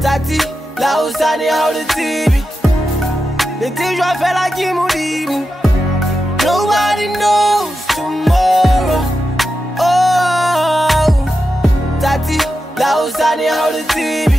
Tati, la usani how the TV. The things I feel like you Mudimu. Nobody knows tomorrow. Oh, Tati, la usani how the TV.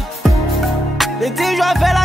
The things I feel like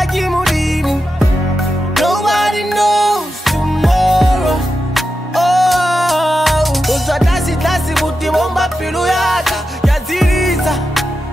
oza dasitasi mutima ombapilu yaka yaziriza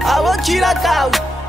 O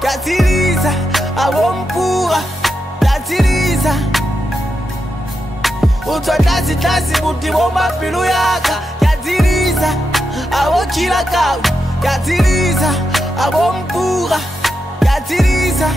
yaziriza abompuwa yaziriza. Utswa dasitasi mutima ombapilu yaka yaziriza abokilakawe yaziriza abompuwa yaziriza.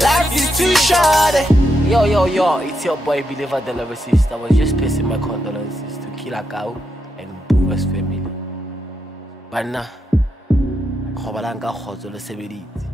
Life is too short eh. Yo, yo, yo, it's your boy Believer Delivery I was just passing my condolences to Kilakau. Buga's family. Banna, khobalang ka sebeditse.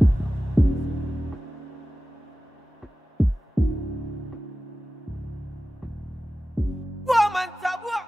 Woman, tabua.